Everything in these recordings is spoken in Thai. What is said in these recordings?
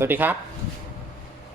สวัสดีครับ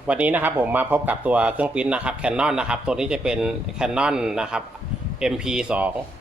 วันนี้นะครับผมมาพบกับตัวเครื่องปริ้นนะครับ Canon นะครับ ตัวนี้จะเป็น Canon นะครับ MP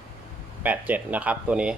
2 8 7นะครับ ตัวนี้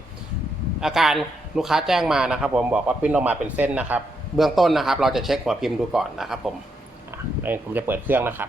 อาการลูกค้าแจ้งมานะครับ ผมบอกว่าปริ้นออกมาเป็นเส้นนะครับ เบื้องต้นนะครับ เราจะเช็คหัวพิมพ์ดูก่อนนะครับ ผมผมจะเปิดเครื่องนะครับ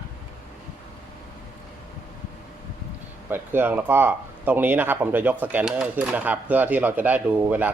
เปิดเครื่องแล้วก็ตรงนี้นะครับ ผมจะยกสแกนเนอร์ขึ้นนะครับ เพื่อที่เราจะได้ดูเวลา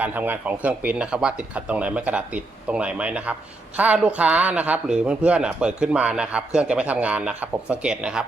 การทำงานของเครื่องปริ้นนะครับว่าติดขัดตรงไหนไม่กระดาษติดตรงไหนไหมนะครับ ถ้าลูกค้านะครับหรือเพื่อนๆเปิดขึ้นมานะครับ เครื่องจะไม่ทำงานนะครับ ผมสังเกตนะครับ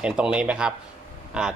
เห็นตรงนี้ไหมครับ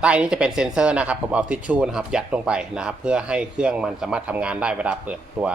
ใต้นี้จะเป็นเซ็นเซอร์นะครับ ผมเอาทิชชู่นะครับยัดลงไปนะครับ เพื่อให้เครื่องมันสามารถทำงานได้เวลาเปิดตัว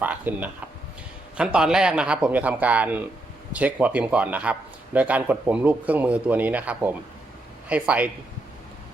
ฝาขึ้นนะครับ ขั้นตอนแรกนะครับ ผมจะทำการเช็คหัวพิมพ์ก่อนนะครับ โดยการกดปุ่มรูปเครื่องมือตัวนี้นะครับ ผมให้ไฟ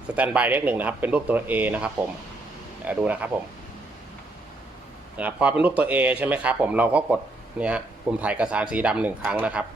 สแตนบายเลขหนึ่งนะครับ เป็นรูปตัว A นะครับ ผมดูนะครับผม นะพอเป็นรูปตัว A ใช่ไหมครับผมเราก็กดเนี่ยปุ่มถ่ายเอกสารสีดำหนึ่งครั้งนะครับ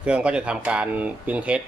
เครื่องก็จะทำการปรินเทส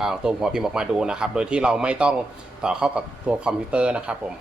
อ่าตัวหัวพิมพ์ออกมาดูนะครับ โดยที่เราไม่ต้องต่อเข้ากับตัวคอมพิวเตอร์นะครับผม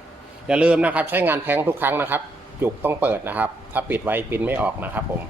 อย่าลืมนะครับใช้งานแท้งทุกครั้งนะครับ จุกต้องเปิดนะครับ ถ้าปิดไว้ปรินไม่ออกนะครับผม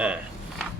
อ่า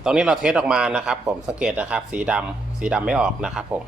ตรงนี้เราเทสออกมานะครับ ผมสังเกตนะครับ สีดำ สีดำไม่ออกนะครับผม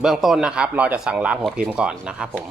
เบื้องต้นนะครับ เราจะสั่งล้างหัวพิมพ์ก่อนนะครับผม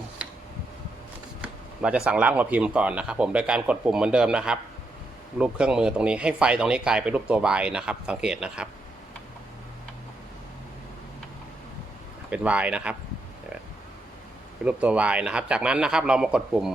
เราจะสั่งล้างหัวพิมพ์ก่อนนะครับ ผมโดยการกดปุ่มเหมือนเดิมนะครับ รูปเครื่องมือตรงนี้ให้ไฟตรงนี้กลายเป็นรูปตัว Y นะครับ สังเกตนะครับ เป็น Y นะครับเป็นรูปตัว Y นะครับ จากนั้นนะครับ เรามากดปุ่ม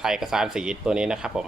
ถ่ายเอกสารสีตัวนี้นะครับ ผม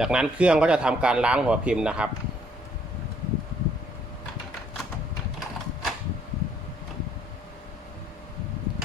จากนั้นเครื่องก็จะทำการล้างหัวพิมพ์นะครับ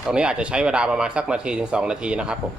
ตรงนี้อาจจะใช้เวลาประมาณสักนาทีถึงสองนาทีนะครับผม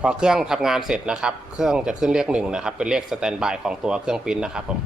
พอเครื่องทำงานเสร็จนะครับ เครื่องจะขึ้นเลขหนึ่งนะครับ เป็นเลขสแตนบายของตัวเครื่องปริ้นนะครับผม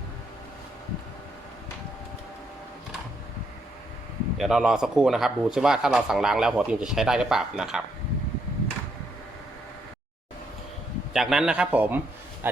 เดี๋ยวเรารอสักครู่นะครับ ดูซิว่าถ้าเราสั่งล้างแล้วหัวพิมพ์จะใช้ได้หรือเปล่านะครับ จากนั้นนะครับผม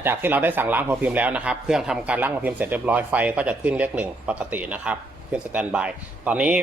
จากที่เราได้สั่งล้างหัวพิมพ์แล้วนะครับ เครื่องทำการล้างหัวพิมพ์เสร็จเรียบร้อยไฟก็จะขึ้นเลขหนึ่งปกตินะครับ ขึ้นสแตนบาย ตอนนี้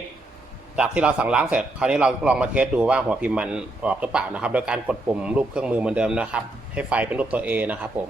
จากที่เราสั่งล้างเสร็จคราวนี้เราลองมาเทสดูว่าหัวพิมพ์มันออกหรือเปล่านะครับ โดยการกดปุ่มรูปเครื่องมือเหมือนเดิมนะครับ ให้ไฟเป็นรูปตัว A นะครับผม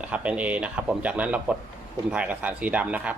นะครับเป็น A นะครับ ผมจากนั้นเรากดปุ่มถ่ายเอกสารสีดำนะครับ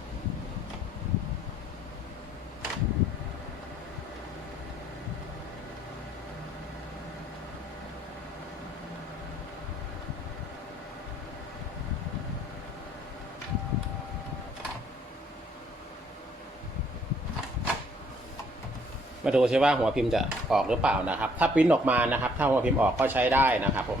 มาดูใช่ว่าหัวพิมพ์จะออกหรือเปล่านะครับ ถ้าปริ้นออกมานะครับ ถ้าหัวพิมพ์ออกก็ใช้ได้นะครับผม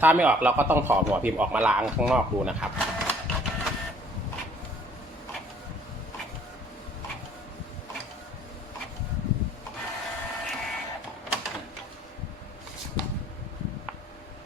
ถ้าไม่ออกเราก็ต้องถอดหัวพิมพ์ออกมาล้างข้างนอกดูนะครับ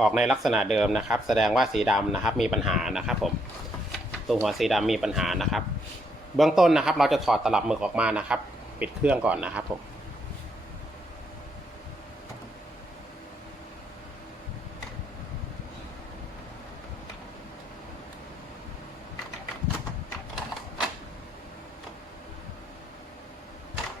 ออกในลักษณะเดิมนะครับ แสดงว่าสีดำนะครับ มีปัญหานะครับ ผมตัวหัวสีดำมีปัญหานะครับ เบื้องต้นนะครับ เราจะถอดตลับหมึกออกมานะครับ ปิดเครื่องก่อนนะครับผม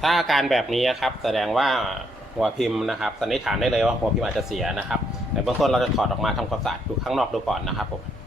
ถ้าอาการแบบนี้นะครับแสดงว่าหัวพิมพ์นะครับสันนิษฐานได้เลยว่าหัวพิมพ์อาจจะเสียนะครับ แต่เบื้องต้นเราจะถอดออกมาทำความสะอาดดูข้างนอกดูก่อนนะครับผม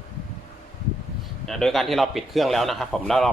โดยการที่เราปิดเครื่องแล้วนะครับ ผมแล้วเรา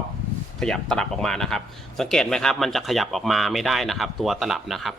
ขยับตลับออกมานะครับ สังเกตไหมครับ มันจะขยับออกมาไม่ได้นะครับ ตัวตลับนะครับ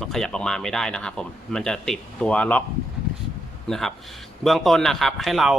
มันขยับออกมาไม่ได้นะครับ ผมมันจะติดตัวล็อกนะครับ เบื้องต้นนะครับให้เรา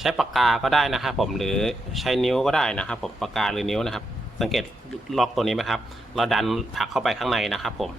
ใช้ปากกาก็ได้นะครับ ผมหรือใช้นิ้วก็ได้นะครับ ผมปากกาหรือนิ้วนะครับ สังเกตล็อกตัวนี้ไหมครับ เราดันผลักเข้าไปข้างในนะครับ ผม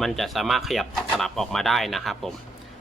มันจะสามารถขยับสลับออกมาได้นะครับ ผม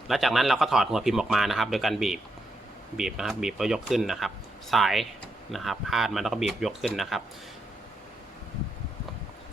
แล้วจากนั้นเราก็ถอดหัวพิมพ์ออกมานะครับ โดยการบีบบีบนะครับ บีบแล้วยกขึ้นนะครับ สายนะครับพาดมันแล้วก็บีบยกขึ้นนะครับ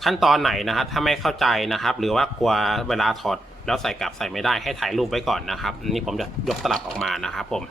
ขั้นตอนไหนนะครับ ถ้าไม่เข้าใจนะครับ หรือว่ากลัวเวลาถอดแล้วใส่กลับใส่ไม่ได้ให้ถ่ายรูปไว้ก่อนนะครับนนี่ผมจะยกตลับออกมานะครับ ผม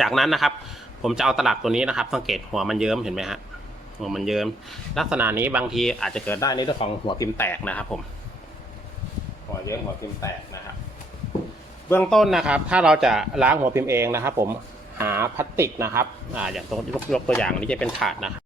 จากนั้นนะครับ ผมจะเอาตลับตัวนี้นะครับ สังเกตหัวมันเยิ้มเห็นไหมฮะหัวมันเยิ้ม ลักษณะนี้บางทีอาจจะเกิดได้ในเรื่องของหัวพิมพ์แตกนะครับ ผม หัวเยิ้มหัวพิมพ์แตกนะครับ เบื้องต้นนะครับ ถ้าเราจะล้างหัวพิมพ์เองนะครับ ผม หาพลาสติกนะครับอ่าอย่างตัวยกตัวอย่างนี้จะเป็นถาดนะครับ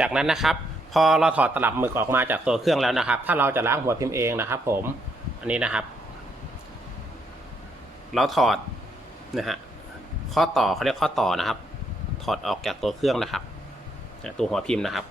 จากนั้นนะครับ พอเราถอดตลับหมึกออกมาจากตัวเครื่องแล้วนะครับ ถ้าเราจะล้างหัวพิมพ์เองนะครับ ผมอันนี้นะครับ เราถอดนะฮะข้อต่อเขาเรียกข้อต่อนะครับ ถอดออกจากตัวเครื่องนะครับตัวหัวพิมพ์นะครับ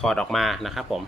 ถอดออกมานะครับ ผม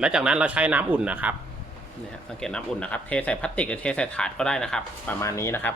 แล้วจากนั้นเราใช้น้ำอุ่นนะครับ นี่ฮะสังเกตน้ำอุ่นนะครับ เทใส่พลาสติกหรือเทใส่ถาดก็ได้นะครับ ประมาณนี้นะครับ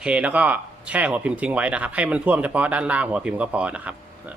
เทแล้วก็แช่หัวพิมพ์ทิ้งไว้นะครับ ให้มันท่วมเฉพาะด้านล่างหัวพิมพ์ก็พอนะครับ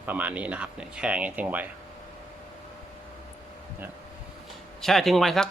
ประมาณนี้นะครับแช่งเงี้ยทิ้งไว้แช่ทิ้งไว้สัก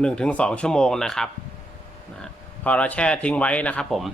หนึ่งถึงสองชั่วโมงนะครับนะพอเราแช่ทิ้งไว้นะครับผม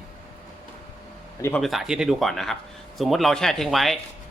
อันนี้ผมจะสาธิตให้ดูก่อนนะครับ สมมติเราแช่ทิ้งไว้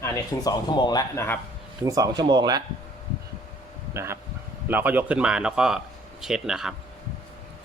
อันนี้ถึงสองชั่วโมงแล้วนะครับ ถึงสองชั่วโมงแล้วนะครับ เราก็ยกขึ้นมาแล้วก็เช็ดนะครับ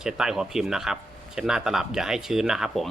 เช็ดใต้หัวพิมพ์นะครับ เช็ดหน้าตลับอย่าให้ชื้นนะครับ ผม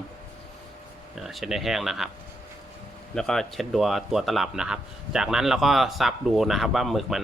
เช็ดในแห้งนะครับ แล้วก็เช็ดตัวตัวตลับนะครับ จากนั้นเราก็ซับดูนะครับ ว่าหมึกมัน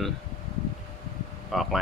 ออกไหม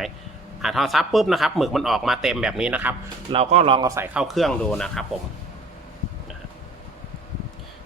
หาทอซับปุ๊บนะครับหมึกมันออกมาเต็มแบบนี้นะครับ เราก็ลองเอาใส่เข้าเครื่องดูนะครับ ผม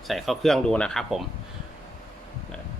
ใส่เข้าเครื่องดูนะครับ ผม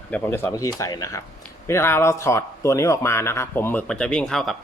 เดี๋ยวผมจะสอนวิธีใส่นะครับ เวลาเราถอดตัวนี้ออกมานะครับ ผมหมึกมันจะวิ่งเข้ากับ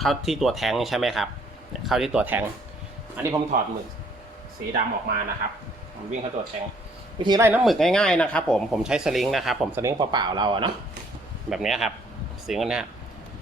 เข้าที่ตัวแทงใช่ไหมครับ เข้าที่ตัวแทง อันนี้ผมถอดหมึกสีดำออกมานะครับ มันวิ่งเข้าตัวแทง วิธีไล่น้ำหมึกง่ายๆนะครับ ผมผมใช้สลิงนะครับ ผมสลิงเปล่าๆเราอะเนาะแบบนี้ครับสีกันนี้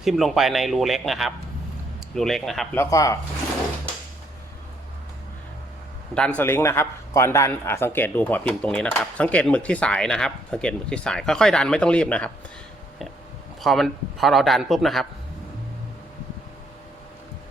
ทิ่มลงไปในรูเล็กนะครับ รูเล็กนะครับ แล้วก็ ดันสลิงนะครับ ก่อนดันอะสังเกตดูหัวพิมพ์ตรงนี้นะครับ สังเกตหมึกที่สายนะครับ สังเกตหมึกที่สายค่อยๆดันไม่ต้องรีบนะครับเนี่ยพอมันพอเราดันปุ๊บนะครับ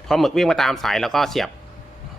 พอหมึกวิ่งมาตามสายแล้วก็เสียบ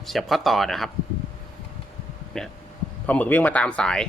เสียบข้อต่อนะครับ เนี่ยพอหมึกวิ่งมาตามสาย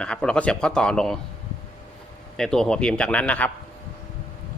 นะครับ เราก็เสียบข้อต่อลง ในตัวหัวพิมพ์จากนั้นนะครับ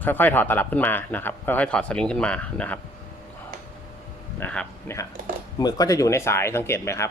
ค่อยๆถอดตลับขึ้นมานะครับ ค่อยๆถอดสลิงขึ้นมานะครับนะครับเนี่ยครับหมึกก็จะอยู่ในสายสังเกตไหมครับ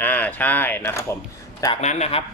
อ่าใช่นะครับผม จากนั้นนะครับ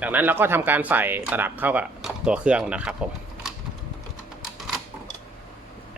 จากนั้นเราก็ทำการใส่ตลับเข้ากับตัวเครื่องนะครับผม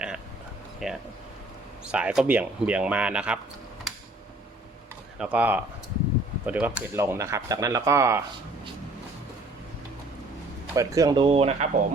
อ่าเนี่ยสายก็เบี่ยงเบี่ยงมานะครับ แล้วก็ตัวเดียวก็ปิดลงนะครับ จากนั้นเราก็ เปิดเครื่องดูนะครับผม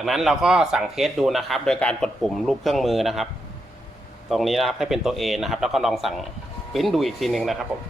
จากนั้นเราก็สั่งเทสดูนะครับ โดยการกดปุ่มรูปเครื่องมือนะครับ ตรงนี้นะครับให้เป็นตัว A นะครับ แล้วก็ลองสั่งปริ้นดูอีกทีหนึ่งนะครับผม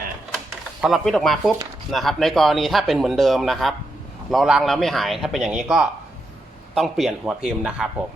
อพอเราปิ้นออกมาปุ๊บนะครับ ในกรณีถ้าเป็นเหมือนเดิมนะครับ เราล้างแล้วไม่หายถ้าเป็นอย่างนี้ก็ต้องเปลี่ยนหัวพิมพ์นะครับผม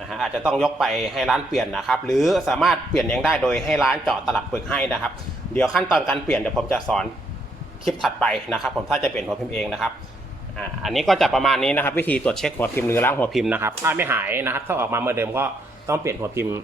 นะฮะอาจจะต้องยกไปให้ร้านเปลี่ยนนะครับ หรือสามารถเปลี่ยนเองได้โดยให้ร้านเจาะตลับปึกให้นะครับ เดี๋ยวขั้นตอนการเปลี่ยนเดี๋ยวผมจะสอนคลิปถัดไปนะครับ ผมถ้าจะเปลี่ยนหัวพิมพ์เองนะครับอันนี้ก็จะประมาณนี้นะครับ วิธีตรวจเช็คหัวพิมพ์หรือล้างหัวพิมพ์นะครับ ถ้าไม่หายนะครับ ถ้าออกมาเหมือนเดิมก็ต้องเปลี่ยนหัวพิมพ์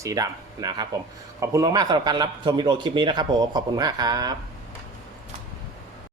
สีดำนะครับผมขอบคุณมากๆสำหรับการรับชมวิดีโอคลิปนี้นะครับผมขอบคุณมากครับ